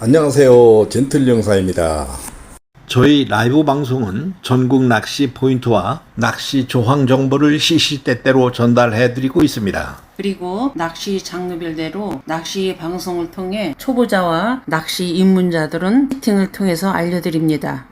안녕하세요. 젠틀 영사입니다. 저희 라이브 방송은 전국 낚시 포인트와 낚시 조항 정보를 시시때때로 전달해 드리고 있습니다. 그리고 낚시 장르별대로 낚시 방송을 통해 초보자와 낚시 입문자들은 미팅을 통해서 알려드립니다.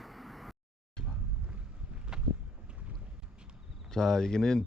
자, 여기는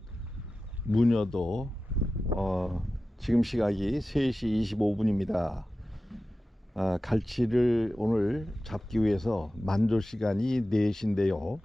무녀도 어, 지금 시각이 3시 25분입니다. 아, 갈치를 오늘 잡기 위해서 만조 시간이 4시인데요.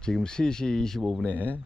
지금 3시 25분에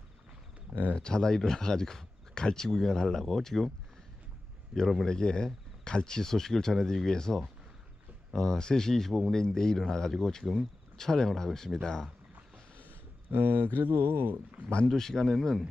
자다 일어나 가지고 갈치 구경을 하려고 지금 여러분에게 갈치 소식을 전해드리기 위해서 어, 3시 25분에 내 일어나 가지고 지금 촬영을 하고 있습니다. 어, 그래도 만조 시간에는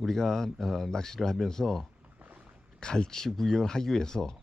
우리가 어, 낚시를 하면서 갈치 구경을 하기 위해서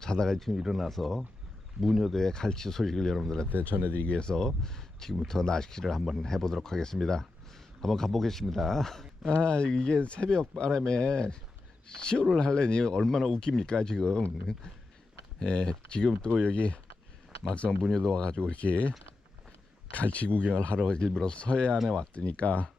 자다가 지금 일어나서 무녀도의 갈치 소식을 여러분들한테 전해드리기 위해서 지금부터 낚시를 한번 해보도록 하겠습니다. 한번 가보겠습니다. 아, 이게 새벽 바람에 시오를 하려니 얼마나 웃깁니까, 지금. 예, 지금 또 여기 막상 무녀도 와가지고 이렇게 갈치 구경을 하러 일부러 서해안에 왔으니까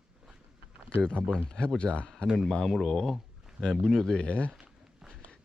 그래도 한번 해보자 하는 마음으로 예, 무녀도에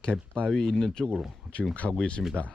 갯바위 있는 쪽으로 지금 가고 있습니다.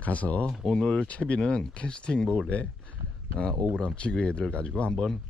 가서 오늘 채비는 캐스팅 볼에 어, 5g 지그헤드를 가지고 한번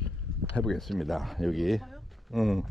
해보겠습니다. 여기. 응.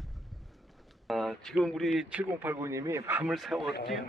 아, 지금 우리 7089님이 밤을 새웠지?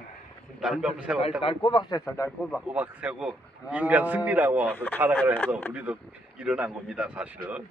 날밤을 날, 날 꼬박 샜어, 날 꼬박. 꼬박 새고 아. 인간 승리라고 와서 자랑을 해서 우리도 일어난 겁니다 사실은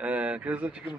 에, 그래서 지금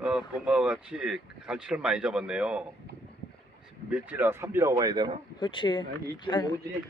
어, 본바와 같이 갈치를 많이 잡았네요 몇지라 3비라고 봐야 되나? 그렇지. 2.5지,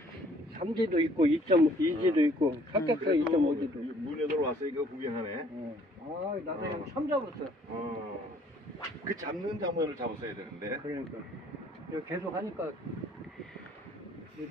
3지도 있고, 2.2지도 있고, 합격서 2.5지도 있고. 문에들 왔으니까 구경하네 어. 아, 나도 그냥 참 잡았어. 어. 그 잡는 장면을 잡았어야 되는데 그러니까. 이거 계속 하니까,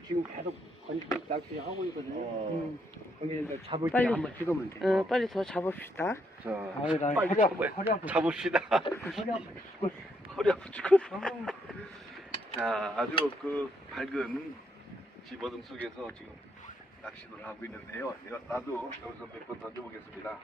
지금 계속 건 낚시 하고 있거든. 어. 음. 거기는 이제 잡을 때 빨리. 한번 찍으면 돼. 어, 빨리 더 잡읍시다. 자 아유, 나 빨리 허리 아파, 잡아요. 허리 아파. 잡읍시다 허리 아파. 허리 아프 죽겠어 자 아주 그 밝은 집어등 속에서 지금 낚시를 하고 있는데요 내가 나도 여기서 몇 번 던져보겠습니다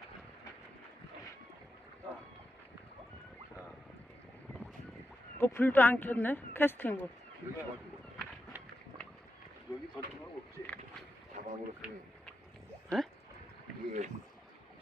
자, 자, 그 불도 안 켰네? 캐스팅 불. 이렇게 해가지고. 여기 던지면 없지 자방으로서 에? 이게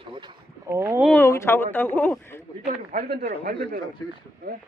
잡았다 오, 여기 잡았다고? 이쪽으로 밝은 대로, 밝은 대로. 저기 있어. 예?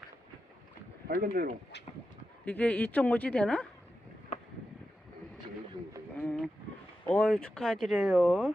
밝은 대로. 이게 2.5지 되나? 응. 어이, 축하드려요.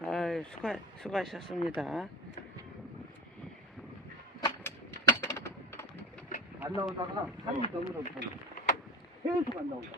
아이, 수고, 수고하셨습니다. 안 나오다가 한시 넘어서 계속 안 나온다.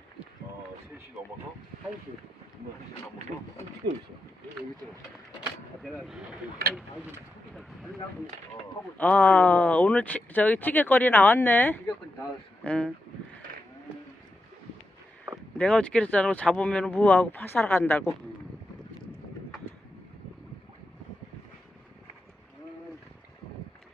어, 3시 넘어서? 한시 뭐 1시 넘어서? 찍고 있어. 여기 있잖 아. 오늘 치, 저기 찌개거리 나왔네. 응. 내가 어저께 그랬잖아. 잡으면 무하고 파사라 간다고.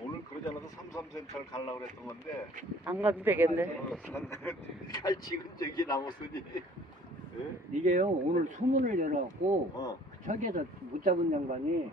오늘 그러지 않아도 삼삼센터를 가려고 그랬던 건데 안 가도 되겠네. 어, 산- 살찌은 저기 나왔으니 예? 이게요 오늘 소문을 열어갖고 어, 저기에서 못 잡은 양반이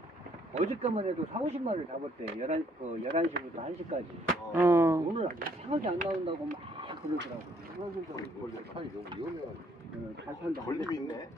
어저께만 해도 4, 50마리를 잡았대. 11, 그 11시부터 1시까지. 어. 어. 오늘 아주 생각이 안 나온다고 막 그러더라고. 원래 산이 너무 위험해가지고 어, 잘 산다. 걸림이 있네.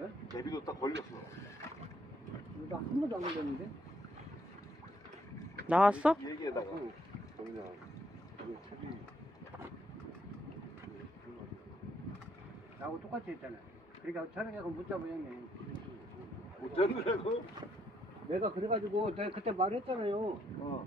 예? 내비도 딱 걸렸어. 나한 번도 안 걸렸는데? 나왔어? 얘기에다가 그냥 나하고 똑같이 했잖아 그러니까 못 잡은 형님 못 잡느라고? 내가 그래가지고 내가 그때 말했잖아요. 어,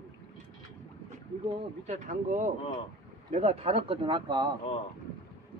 이거 밑에 단 거 어, 내가 달았거든 아까. 어.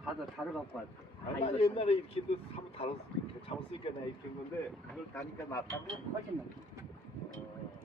가서 달아갖고 왔어 아, 아, 나 이거 옛날에 이렇게 또 한번 다뤘 잡았으니까 내가 이렇게 했는데 그걸 다니까 낫다고? 훨씬 낫지.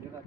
내가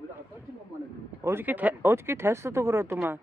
오다가 떨친 것만 해도 어저께 대, 어저께 됐어도 그러더만.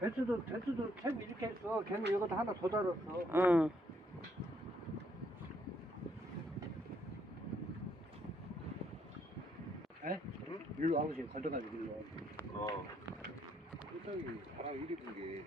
배수도 배수도 참 이렇게 했어 걔는 이것도 하나 더 달았어 응. 에? 일로 와보세요. 걷어가지고 일로. 어. 저기 바람 이리 불게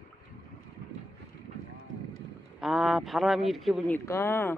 아 바람이 이렇게 부니까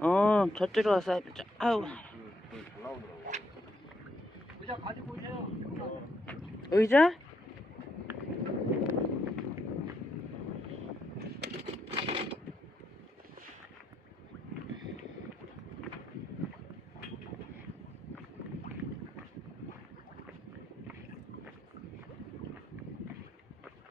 어 저쪽으로 가서 저- 아유 그잘 나오더라고 의자 가지고 오세요. 의자?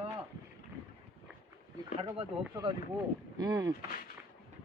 여기가 이 가로가도 없어가지고 응,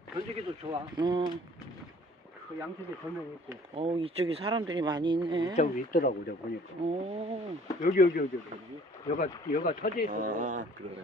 던지기도 좋아. 응. 그 양쪽에 조명 있고 어 이쪽에 사람들이 많이 있네. 이쪽도 있더라고 내가 보니까. 오, 여기 여기 여기 여기. 여가 여가 터져 있어. 아, 그러네.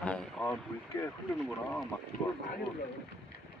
아유, 아 물꽤 흐르는구나 막 들어와서 올라요.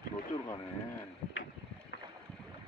저쪽으로 가네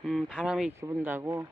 음 바람이 이렇게 분다고.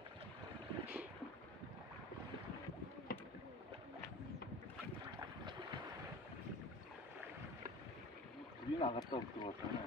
불이 나갔다 들어왔잖아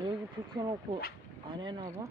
여기 불 켜놓고 안 해나 봐?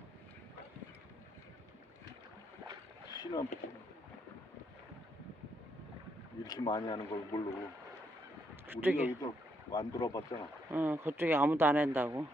신함 이렇게 많이 하는 걸 모르고 우리 저기. 여기도 안 돌아봤잖아 어, 그쪽에 아무도 안 한다고.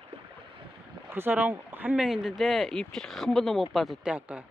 그 사람 한 명 있는데 입질 한 번도 못 받았대 아까.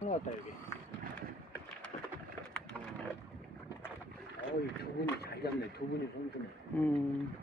나왔다 여기. 어이 두 분이 잘 잡네. 두 분이 손수네. 음.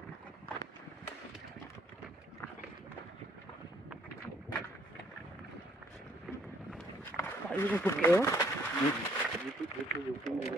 아, 이거 좀 볼게요.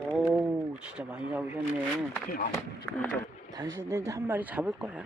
오우, 진짜 많이 잡으셨네. 당신들 이제 한 마리 잡을 거야.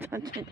천천히.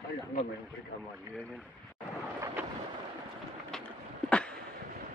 빨리 안 가면 그렇게 하면 유행해.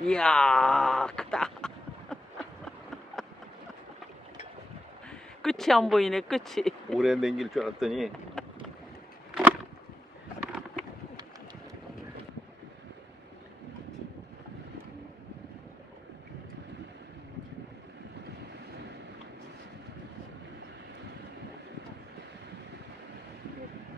이야, 크다. 끝이 안 보이네, 끝이. 오래 남길 줄 알았더니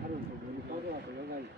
하는 거 여기 빠져가서 여기가 있어.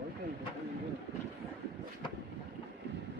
얼마나 이거 하는데.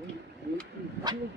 여기 여기 하는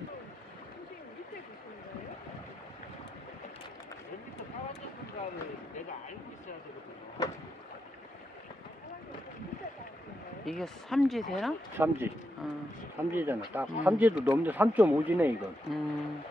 이게 삼지 되나? 삼지. 어, 삼지잖아. 딱 음. 삼지도 넘는데 3.5지네 이건. 음,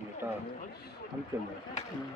이거 딱 3.5. 음.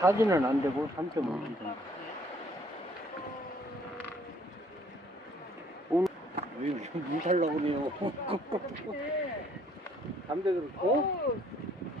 사진은 안 되고 3.5지 정도. 오늘 물 살라고 그래요. 담배를 어?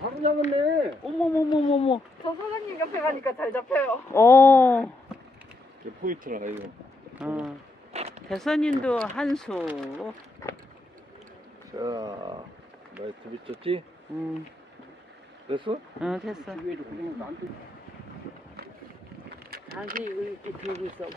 바로 잡았네. 어머머머머머. 저 사장님 옆에 가니까 잘 잡혀요. 어, 이게 포인트라 이거. 어. 대선님도 한수. 자, 나이트 미쳤지? 음, 됐어? 어, 됐어. 당신 이거 이렇게 들고 있어.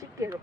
집게로.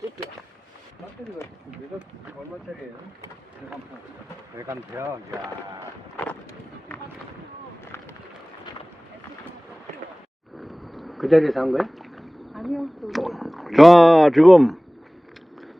집게. 배터리가 내가 얼마짜리예요? 대감표. 대감표. 야. 그 자리에서 한 거야? 아니요, 저기 자, 지금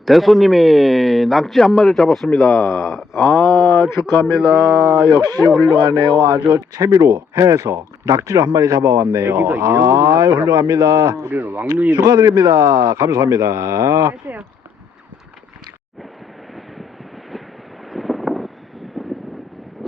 대소님이 낙지 한 마리 잡았습니다. 아 축하합니다. 역시 훌륭하네요. 아주 채비로 해서 낙지를 한 마리 잡아왔네요. 애기가 이런 아 훌륭합니다. 우리는 왕눈이 축하드립니다. 감사합니다.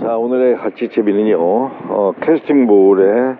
자 오늘의 갈치채비는요 어, 캐스팅볼에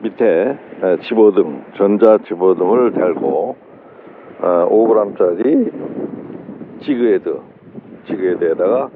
밑에 에, 집어등 전자 집어등을 달고 어, 5g짜리 지그헤드 지그헤드에다가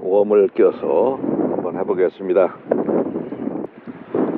웜을 껴서 한번 해보겠습니다.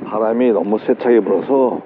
바람이 너무 세차게 불어서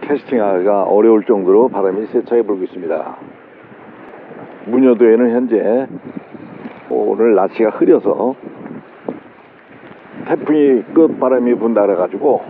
캐스팅하기가 어려울 정도로 바람이 세차게 불고 있습니다. 문여도에는 현재 오늘 날씨가 흐려서 태풍이 끝바람이 분다 그래가지고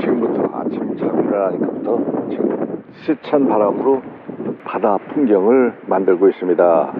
지금부터 아침 자고 일어나니까부터 지금 세찬 바람으로 바다 풍경을 만들고 있습니다.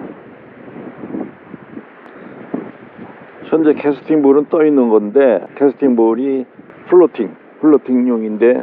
현재 캐스팅볼은 떠 있는 건데 캐스팅볼이 플로팅, 플로팅용인데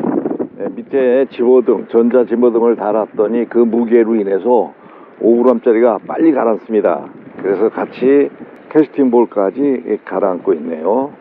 예, 밑에 집어등, 전자 집어등을 달았더니 그 무게로 인해서 5g짜리가 빨리 가라앉습니다. 그래서 같이 캐스팅볼까지 가라앉고 있네요.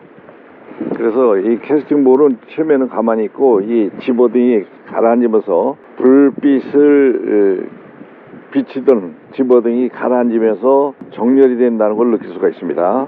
그래서 이 캐스팅볼은 처음에는 가만히 있고 이 집어등이 가라앉으면서 불빛을 에, 비치던 집어등이 가라앉으면서 정렬이 된다는 걸 느낄 수가 있습니다.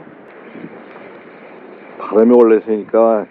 바람이 세니까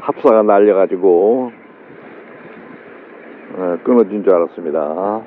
합사가 날려가지고 어, 끊어진 줄 알았습니다.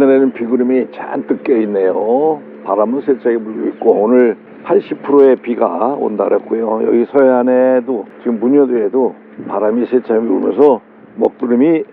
하늘에는 비구름이 잔뜩 껴 있네요. 바람은 세차게 불고 있고 오늘 80%의 비가 온다 그랬고요. 여기 서해안에도 지금 문여도에도 바람이 세차게 불면서 먹구름이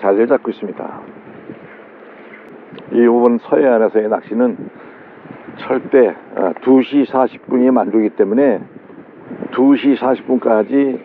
자리를 잡고 있습니다. 이번 서해안에서의 낚시는 절대 어, 2시 40분이 만조기 때문에 2시 40분까지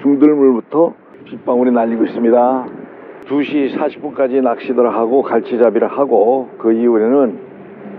중들물부터 빗방울이 날리고 있습니다. 2시 40분까지 낚시를 하고 갈치잡이를 하고 그 이후에는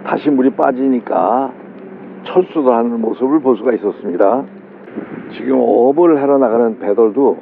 다시 물이 빠지니까 철수를 하는 모습을 볼 수가 있었습니다. 지금 어업을 하러 나가는 배들도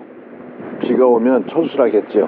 비가 오면 철수를 하겠죠.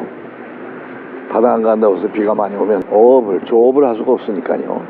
바다 안 간다고 해서 비가 많이 오면 어업을, 조업을 할 수가 없으니까요.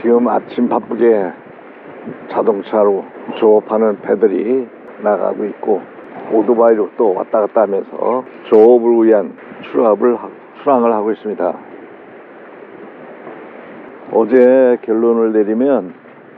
지금 아침 바쁘게 자동차로 조업하는 배들이 나가고 있고 오토바이로 또 왔다 갔다 하면서 조업을 위한 출합을 하- 출항을 하고 있습니다. 어제 결론을 내리면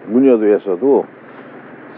문여도에서도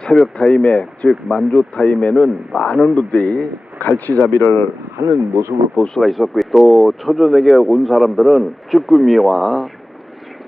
새벽 타임에 즉 만조 타임에는 많은 분들이 갈치잡이를 하는 모습을 볼 수가 있었고 또 초저녁에 온 사람들은 쭈꾸미와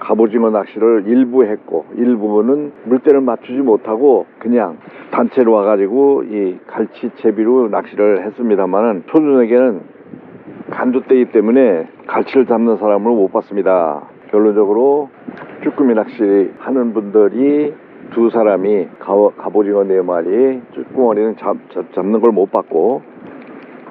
갑오징어 낚시를 일부 했고 일부는 물때를 맞추지 못하고 그냥 단체로 와가지고 이 갈치채비로 낚시를 했습니다만은 초저녁에는 간조때이기 때문에 갈치를 잡는 사람을 못 봤습니다. 결론적으로 쭈꾸미 낚시 하는 분들이 두 사람이 가, 갑오징어 네 마리, 쭈꾸머리는 잡, 잡, 잡는 걸 못 봤고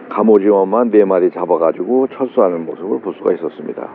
갑오징어만 네 마리 잡아가지고 철수하는 모습을 볼 수가 있었습니다.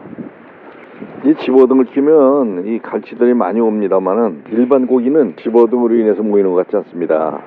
이 집어등을 키면 이 갈치들이 많이 옵니다만은 일반 고기는 집어등으로 인해서 모이는 것 같지 않습니다.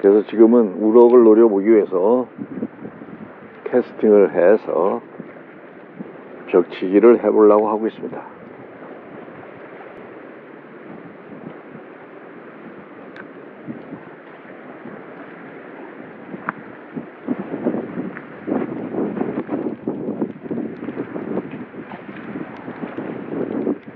그래서 지금은 우럭을 노려보기 위해서 캐스팅을 해서 벽치기를 해보려고 하고 있습니다.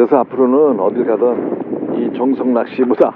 그래서 앞으로는 어딜 가든 이 정성 낚시보다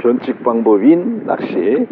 변칙 방법인 낚시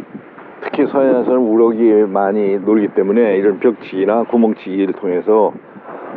특히 서해안에서는 우럭이 많이 놀기 때문에 이런 벽치기나 구멍치기를 통해서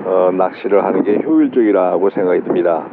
어, 낚시를 하는 게 효율적이라고 생각이 듭니다.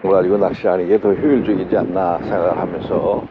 그거 가지고 낚시하는 게 더 효율적이지 않나 생각하면서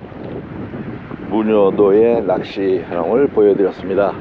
무녀도의 낚시 현황을 보여드렸습니다.